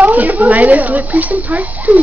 Oh, How was you supposed to Lighted do? lip piercing part two.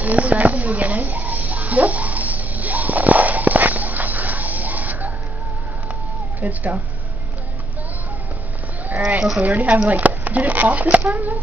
Is this start from the beginning? Yep. Good stuff. Alright. Okay, we already have like. Did it pop this time? Though?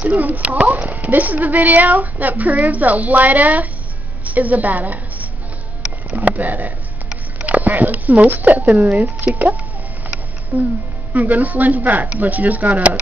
Did it pop? This is the video that proves that Laida is a badass. I'm badass. Alright, let's Most definitely, chica. Mm. I'm gonna flinch back, but you just gotta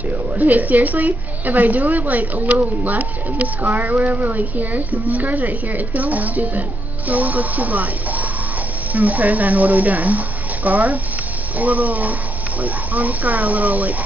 deal with Okay, it. seriously, if I do it like a little left of the scar or whatever, like here, because the mm-hmm. scar's right here, it's gonna look oh. stupid. It's gonna look too wide. Okay, then what are we doing? Scar? A little, like, on the scar, a little, like,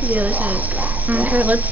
to the other side of the scar. Okay, let's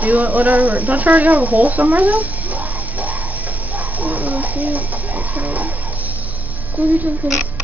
do it. Whatever. Don't you already have a hole somewhere though? Oh, I don't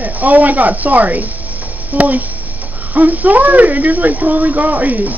shit. Oh my god, sorry. Holy I'm sorry, I just like totally got you.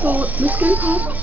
So, this guy popped.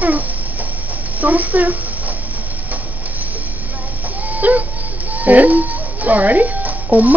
Hmm. It's almost there. There. Hmm. Eh? Good? Already? Oh my